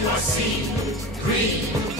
You are seen green,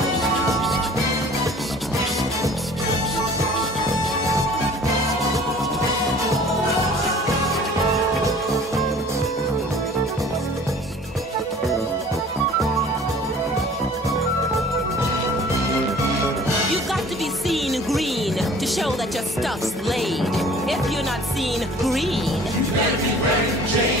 show that your stuff's laid. If you're not seen green, You better be wearing.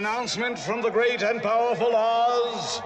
Announcement from the great and powerful Oz.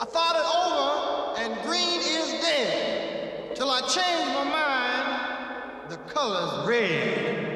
I thought it over, and green is dead. Till I changed my mind, the color's red.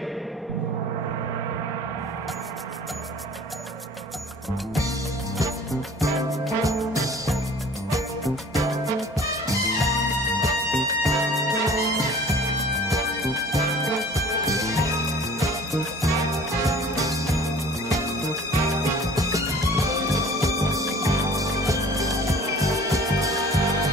Want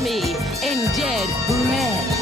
me in dead red.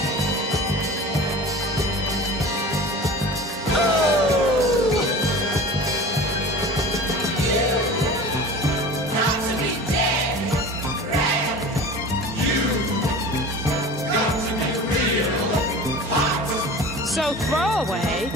So throw away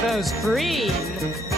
those green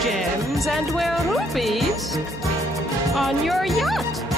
gems and wear rubies on your yacht.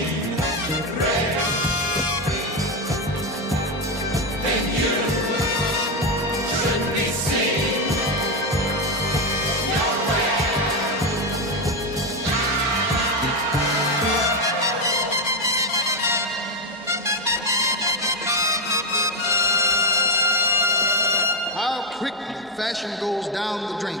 Down the drain.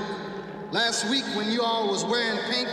Last week when you all was wearing pink,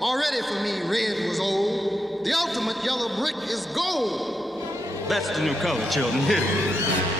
already for me red was old. The ultimate yellow brick is gold. That's the new color, children. Hit it.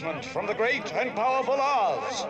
Announcement from the great and powerful Oz.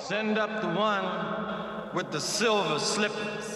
Send up the one with the silver slippers.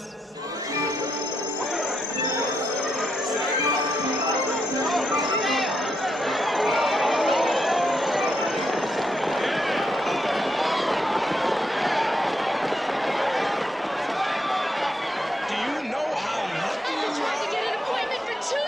Do you know how lucky I've been you trying to get an appointment for two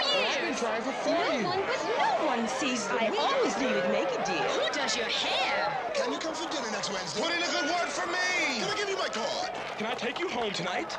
years. I've been trying for four No years. one, but no one sees the I wheel. always knew you'd make a deal. Who does your hair? Can you come for dinner next Wednesday? Put in a good word for me. Can I give you my card? Can I take you home tonight?